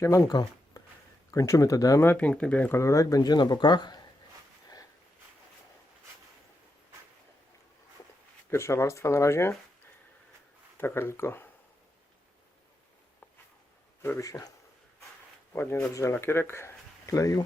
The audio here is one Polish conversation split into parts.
Siemanko. Kończymy to DM. Piękny biały kolorek będzie na bokach. Pierwsza warstwa na razie. Taka tylko, żeby się ładnie dobrze lakierek kleił.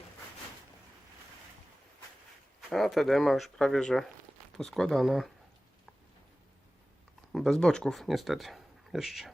A TDM już prawie, że poskładana. Bez boczków, niestety. Jeszcze.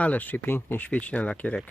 Ależ się pięknie świeci na lakierek.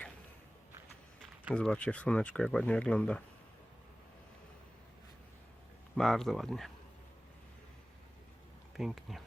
Zobaczcie w słoneczku jak ładnie wygląda. Bardzo ładnie. Pięknie.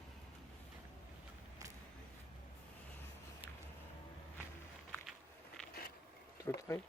Tutaj.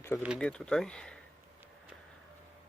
I to drugie tutaj.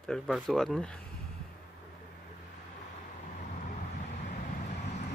Też bardzo ładny.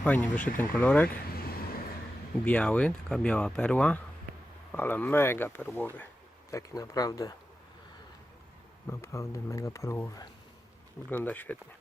Fajnie wyszedł ten kolorek. Biały, taka biała perła. Ale mega perłowy. Taki naprawdę. Naprawdę mega perłowy. Wygląda świetnie.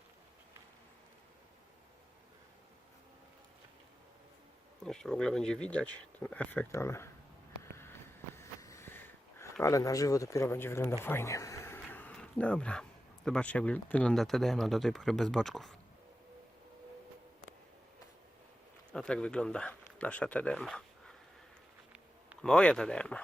Jeszcze w ogóle będzie widać ten efekt, ale ale na żywo dopiero będzie wyglądał fajnie. Dobra. Zobaczcie jak wy- wygląda TDM do tej pory bez boczków. A tak wygląda nasza TDM. Moja TDM.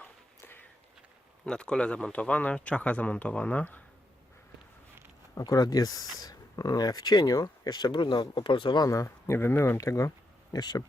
Nadkole zamontowane, czacha zamontowana. Akurat jest w cieniu, jeszcze brudno opolcowana. Nie wymyłem tego. Jeszcze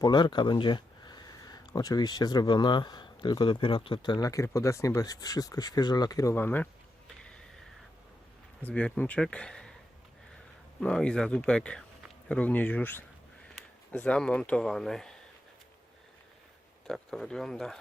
polerka będzie oczywiście zrobiona. Tylko dopiero jak to ten lakier podesnie, bo jest wszystko świeżo lakierowane. Zbiorniczek. No i zadupek również już zamontowany. Tak to wygląda.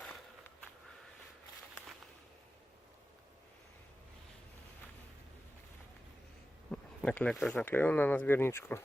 Naklejka już naklejona na zbiorniczku.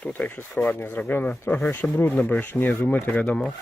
Tutaj wszystko ładnie zrobione. Trochę jeszcze brudne, bo jeszcze nie jest umyty, wiadomo.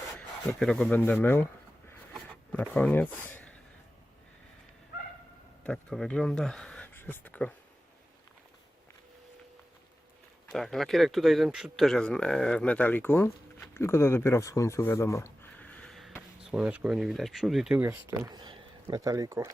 Dopiero go będę mył. Na koniec. Tak to wygląda. Wszystko. Tak, lakierek tutaj ten przód też jest w metaliku. Tylko to dopiero w słońcu wiadomo. Słoneczko będzie widać. Przód i tył jest w tym metaliku.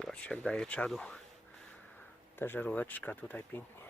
Zobaczcie jak daje czadu. Ta żaróweczka tutaj pięknie.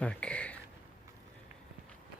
Tak.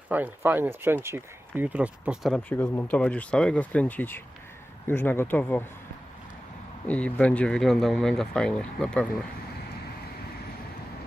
Fajny, fajny sprzęcik. Jutro postaram się go zmontować, już całego skręcić. Już na gotowo. I będzie wyglądał mega fajnie, na pewno.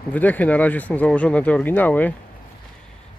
Wydechy na razie są założone te oryginały.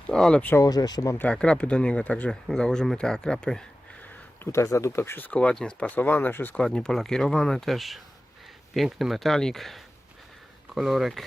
No ale przełożę jeszcze mam te akrapy do niego, także założymy te akrapy. Tutaj za dupę wszystko ładnie spasowane, wszystko ładnie polakierowane też. Piękny metalik, kolorek,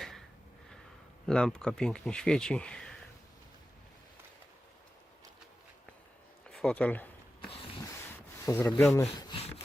lampka pięknie świeci. Fotel zrobiony.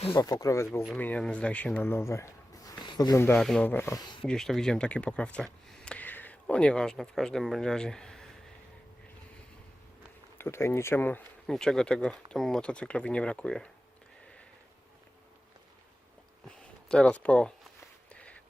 Chyba pokrowiec był wymieniany, zdaje się, na nowe. Wygląda jak nowe. O, gdzieś to widziałem takie pokrowce. O, nieważne, w każdym razie. Tutaj niczemu, niczego tego temu motocyklowi nie brakuje. Teraz po,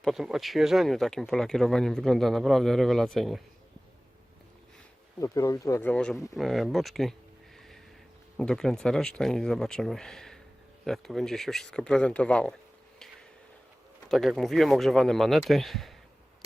po tym odświeżeniu, takim polakierowaniu wygląda naprawdę rewelacyjnie. Dopiero jutro jak założę e, boczki, dokręcę resztę i zobaczymy jak to będzie się wszystko prezentowało. Tak jak mówiłem, ogrzewane manety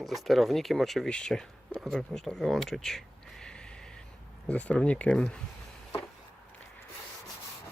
ze sterownikiem oczywiście. A to można wyłączyć ze sterownikiem.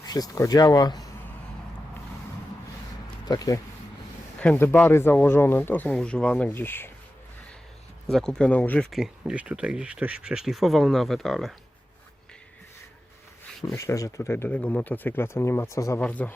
Wszystko działa. Takie handbary założone, to są używane gdzieś zakupione używki. Gdzieś tutaj gdzieś ktoś przeszlifował nawet, ale myślę, że tutaj do tego motocykla to nie ma co za bardzo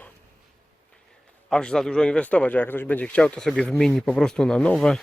aż za dużo inwestować, a jak ktoś będzie chciał, to sobie wymieni po prostu na nowe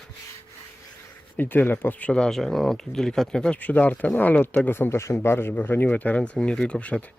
i tyle po sprzedaży. No tu delikatnie też przydarte, no ale od tego są też handbary, żeby chroniły te ręce nie tylko przed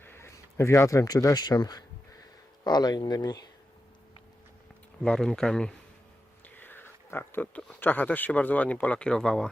wiatrem czy deszczem, ale innymi warunkami. Tak, to, to czacha też się bardzo ładnie polakierowała.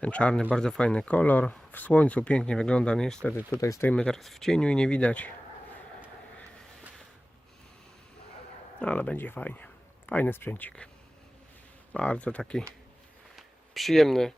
Ten czarny, bardzo fajny kolor. W słońcu pięknie wygląda. Niestety tutaj stoimy teraz w cieniu i nie widać. Ale będzie fajnie. Fajny sprzęcik. Bardzo taki przyjemny.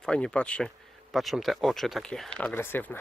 Fajnie patrzy. Patrzą te oczy takie agresywne.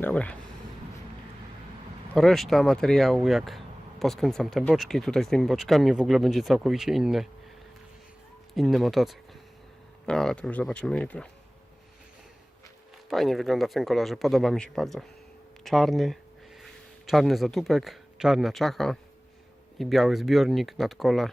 Dobra. Reszta materiału, jak poskręcam te boczki, tutaj z tymi boczkami w ogóle będzie całkowicie inny, inny motocykl. No, Ale to już zobaczymy jutro. Fajnie wygląda w tym kolorze, podoba mi się bardzo. Czarny, czarny zatupek, czarna czacha i biały zbiornik nad kole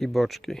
i boczki.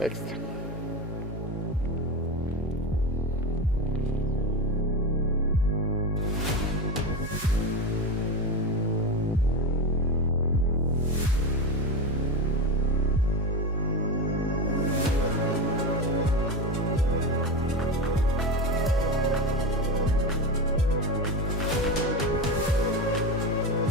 Ekstra.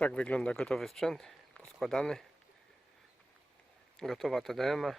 Tak wygląda gotowy sprzęt, poskładany. Gotowa TDM. -a.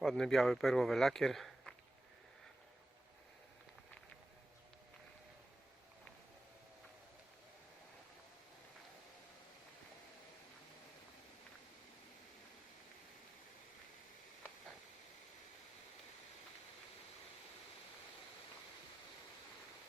Ładny biały perłowy lakier.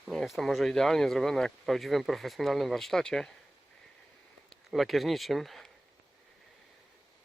Nie jest to może idealnie zrobione jak w prawdziwym profesjonalnym warsztacie lakierniczym,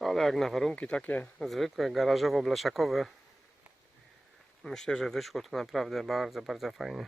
ale jak na warunki takie zwykłe, garażowo-blaszakowe, myślę, że wyszło to naprawdę bardzo, bardzo fajnie.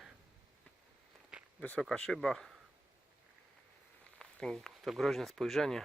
Wysoka szyba, to groźne spojrzenie,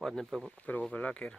ładny pe- perłowy lakier.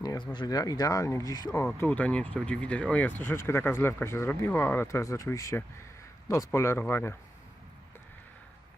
Nie jest może idea- idealnie gdzieś. O, tutaj nie wiem, czy to będzie widać. O, jest troszeczkę taka zlewka się zrobiła, ale to jest oczywiście do spolerowania.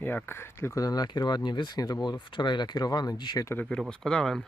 Jak tylko ten lakier ładnie wyschnie, to było wczoraj lakierowane, dzisiaj to dopiero poskładałem.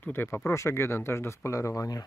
Tutaj paproszek jeden też do spolerowania.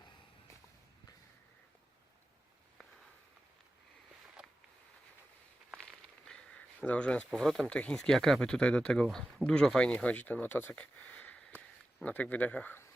Założyłem z powrotem te chińskie akrapy tutaj do tego. Dużo fajniej chodzi ten motocykl na tych wydechach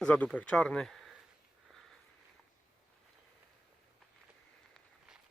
zadupek czarny.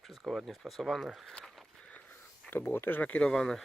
Wszystko ładnie spasowane. To było też lakierowane.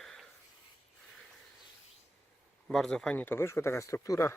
Bardzo fajnie to wyszło, taka struktura.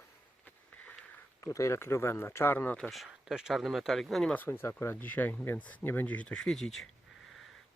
Tutaj lakierowałem na czarno, też, też czarny metalik. No nie ma słońca akurat dzisiaj, więc nie będzie się to świecić.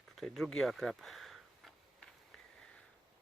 Tutaj drugi akrap.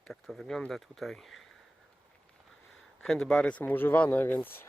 Tak to wygląda tutaj. Handbary są używane, więc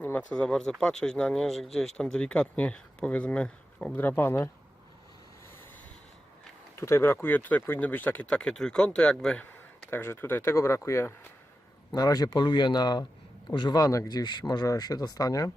nie ma co za bardzo patrzeć na nie, że gdzieś tam delikatnie powiedzmy obdrapane. Tutaj brakuje, tutaj powinny być takie, takie trójkąty jakby, także tutaj tego brakuje. Na razie poluję na używane gdzieś może się dostanie,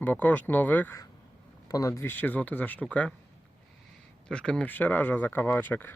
bo koszt nowych ponad 200 zł za sztukę. Troszkę mnie przeraża za kawałeczek,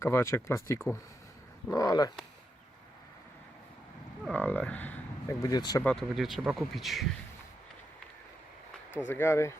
kawałeczek plastiku. No ale, ale jak będzie trzeba, to będzie trzeba kupić zegary.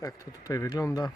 Tak to tutaj wygląda.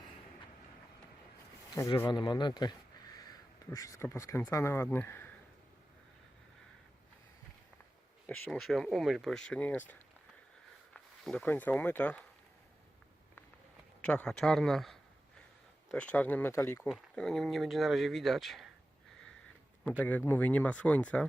Ogrzewane manety. Tu już wszystko poskręcane ładnie. Jeszcze muszę ją umyć, bo jeszcze nie jest do końca umyta. Czacha czarna. Też czarnym metaliku. Tego nie, nie będzie na razie widać. Bo tak jak mówię, nie ma słońca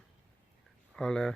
ale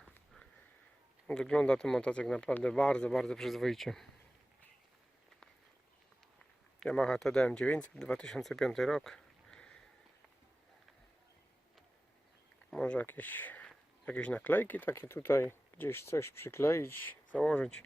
wygląda ten motocykl naprawdę bardzo, bardzo przyzwoicie. Yamaha TDM 900 2005 rok. Może jakieś, jakieś naklejki takie tutaj gdzieś coś przykleić, założyć.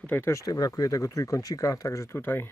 Tutaj też brakuje tego trójkącika, także tutaj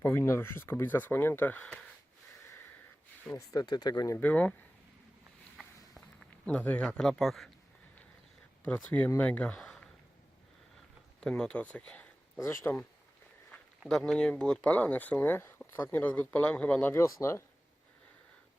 powinno to wszystko być zasłonięte. Niestety tego nie było. Na tych akrapach pracuje mega ten motocykl. Zresztą dawno nie był odpalany w sumie. Ostatni raz go odpalałem chyba na wiosnę.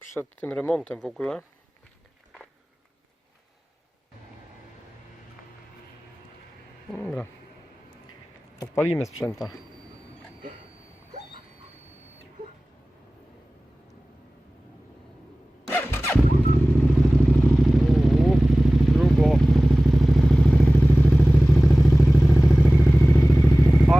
Przed tym remontem w ogóle. Dobra. Odpalimy sprzęta.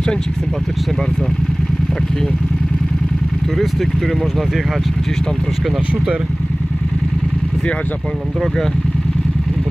Sprzęcik, sympatyczny bardzo. Taki turystyk, który można zjechać gdzieś tam troszkę na shooter, zjechać na polną drogę, bo,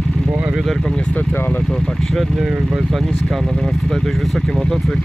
bo niestety, ale to tak średnio, bo jest za niska, natomiast tutaj dość wysoki motocykl,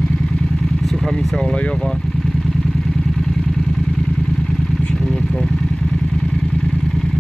sucha misa olejowa w silniku,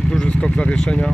duży skok zawieszenia,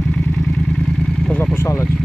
można poszaleć.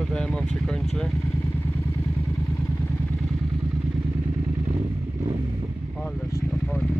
Także tyle o TDM-ie. Przybyłem Przygoda z TDM-em się kończy. Ależ to chodzi.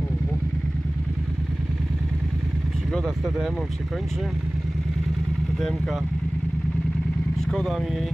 Uhu. Przygoda z TDM-em się kończy. TDM-ka szkoda mi jej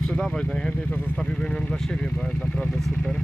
sprzedawać. Najchętniej to zostawiłbym ją dla siebie, bo jest naprawdę super.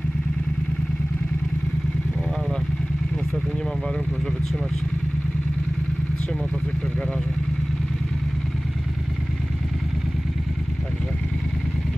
No ale niestety nie mam warunków, żeby trzymać trzy motocykle w garażu. Także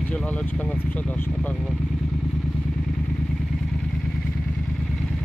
idzie laleczka na sprzedaż na pewno.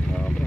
Dobra.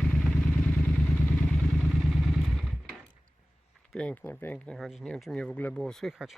Pięknie, pięknie chodzi. Nie wiem, czy mnie w ogóle było słychać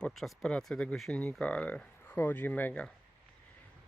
podczas pracy tego silnika, ale chodzi mega.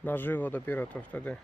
Na żywo dopiero to wtedy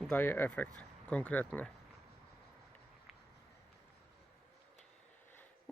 daje efekt konkretny.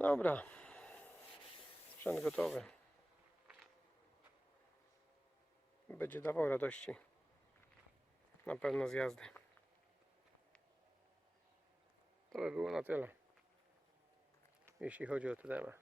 Dobra. Sprzęt gotowy. Będzie dawał radości. Na pewno z jazdy. To by było na tyle. Jeśli chodzi o TDM.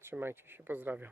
Trzymajcie się, pozdrawiam.